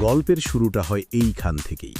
গল্পের শুরুটা হয় এইখান থেকেই,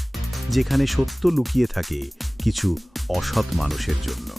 যেখানে সত্য লুকিয়ে থাকে কিছু অসৎ মানুষের জন্য।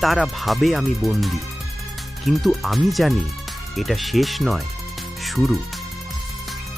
তারা ভাবে আমি বন্দি, কিন্তু আমি জানি এটা শেষ নয়, শুরু।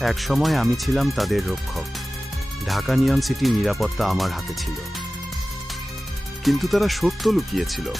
এক সময় আমি ছিলাম তাদের রক্ষক। ঢাকা নিয়ন সিটির নিরাপত্তা আমার হাতে ছিল। কিন্তু তারা সত্য লুকিয়েছিল।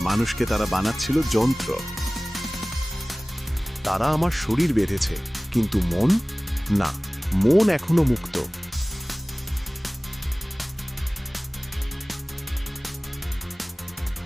মানুষকে তারা বানাচ্ছিল যন্ত্র। তারা আমার শরীর বেঁধেছে কিন্তু মন? না মন এখনও মুক্ত।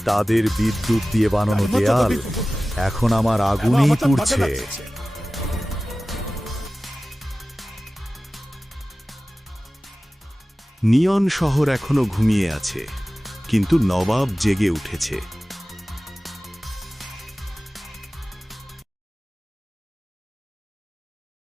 তাদের বিদ্যুৎ দিয়ে বানানো দেয়াল এখন আমার আগুনেই পুড়ছে। নিয়ন শহর এখনও ঘুমিয়ে আছে কিন্তু নবাব জেগে উঠেছে।